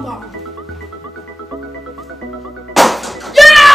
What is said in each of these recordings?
Yeah,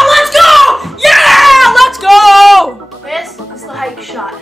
let's go! Yeah, let's go! This is the hike shot.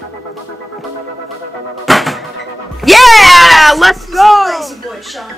Yeah, let's go! This is the boy shot.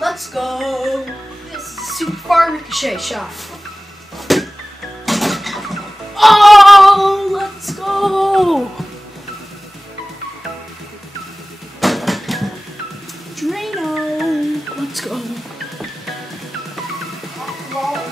Let's go. This is super far ricochet shot.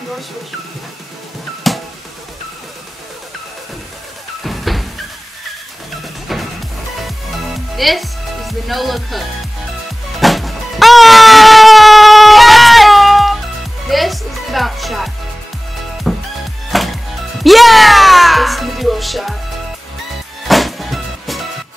Ball and your switch. This is the no look hook. Oh! This is the bounce shot. Yeah! This is the duo shot.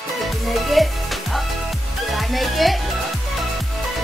Did you make it? Yep. Did I make it?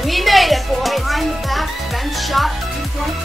We made it, boys. Behind the back, bench shot, three point,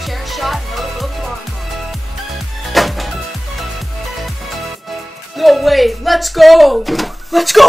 No way. Let's go. Let's go.